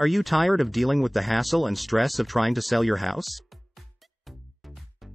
Are you tired of dealing with the hassle and stress of trying to sell your house?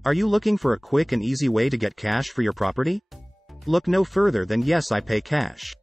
Are you looking for a quick and easy way to get cash for your property? Look no further than Yes I Pay Cash.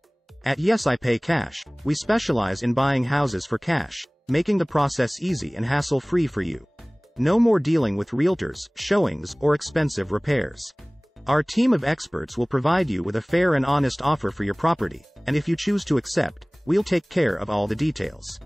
At Yes I Pay Cash, we specialize in buying houses for cash, making the process easy and hassle-free for you. No more dealing with realtors, showings, or expensive repairs. Our team of experts will provide you with a fair and honest offer for your property, and if you choose to accept, we'll take care of all the details.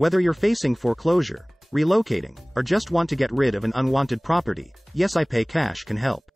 Whether you're facing foreclosure, relocating, or just want to get rid of an unwanted property, Yes I Pay Cash can help.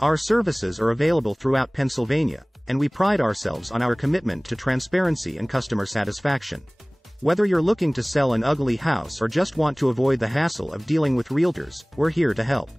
Our services are available throughout Pennsylvania, and we pride ourselves on our commitment to transparency and customer satisfaction. Whether you're looking to sell an ugly house or just want to avoid the hassle of dealing with realtors, we're here to help.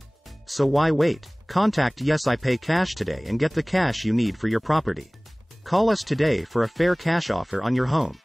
So why wait? Contact Yes I Pay Cash today and get the cash you need for your property. Call us today for a fair cash offer on your home.